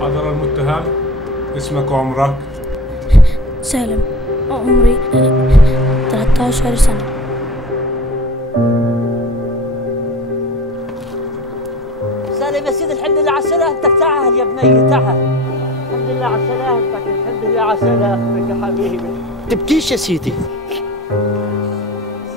حضر المتهم. اسمك وعمرك؟ سالم. عمري 13 سنة. سالم يا سيدي الحمد لله على سلامتك تعال يا بني تعال. الحمد لله على سلامتك الحمد لله على سلامتك يا حبيبي. تبكيش يا سيدي.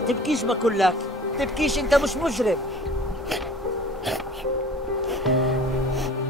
تبكيش بقول لك تبكيش انت مش مجرم.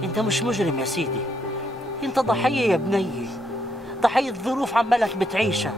انت مش مجرم يا سيدي. انت ضحية يا بني. ضحية ظروف عمالك بتعيشها.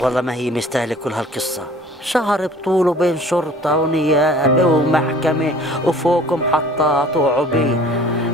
والله ما هي مستاهلة كل هالقصة. شهر بطوله بين شرطة ونيابة ومحكمة وفوق محطات وعبي.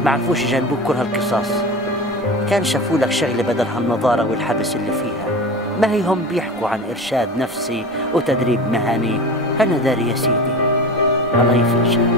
ما عرفوش يجنبوك كل هالقصص. كان شافوا لك شغلة بدل هالنظارة والحبس اللي فيها. ما هي هم بيحكوا عن إرشاد نفسي وتدريب مهني؟ أنا داري يا سيدي. الله يفرجها.